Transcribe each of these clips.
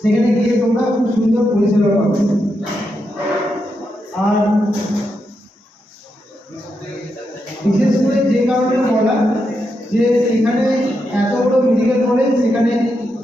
সেখানে গিয়ে তোমরা খুব সুন্দর পরিষেবা পাবে। আর বিশেষ করে যে কারণে বলা যে এখানে এত বড় মেডিকেল কলেজ সেখানে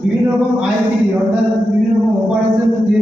বিভিন্ন রকম আইসিডি অর্থাৎ বিভিন্ন রকম অপারেশন যে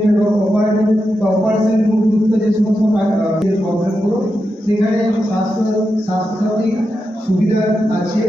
অপারেশন বা অপারেশন যুক্ত যে সমস্ত প্রবলেমগুলো সেখানে স্বাস্থ্য, স্বাস্থ্যসাথী সুবিধা আছে।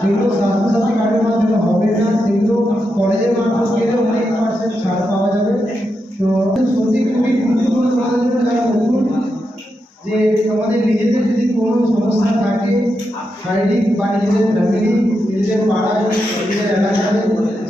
যেগুলো স্বাস্থ্যসাথী কার্ডের মাধ্যমে হবে না, সেগুলো কলেজের মাধ্যমে গেলে অনেক পার্সেন্ট ছাড় পাওয়া যাবে। তো সত্যি খুবই গুরুত্বপূর্ণ তোমাদের জন্য যারা নতুন যে তোমাদের নিজেদের যদি কোনো সমস্যা থাকে, শারীরিক বা নিজেদের ফ্যামিলি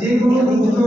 যে কোনো দুস্থ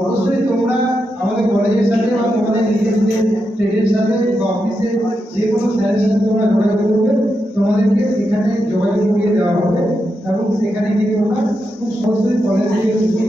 অবশ্যই তোমরা আমাদের কলেজের সাথে বা তোমাদের নিজেদের ট্রেডের সাথে বা অফিসে যে কোনো স্যারের সাথে তোমরা যোগাযোগ করবে। তোমাদেরকে সেখানে যোগাযোগ করিয়ে দেওয়া হবে এবং সেখানে গিয়ে তোমরা খুব সহজেই কলেজ থেকে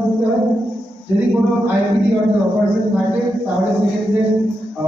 করতে হয় যদি কোনো আইপিডি অর্থাৎ অপারেশন থাকে, তাহলে সেক্ষেত্রে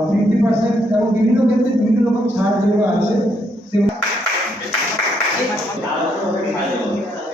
ফিফটি পার্সেন্ট এবং বিভিন্ন ক্ষেত্রে বিভিন্ন রকম ছাড় যেগুলো আছে, সেগুলো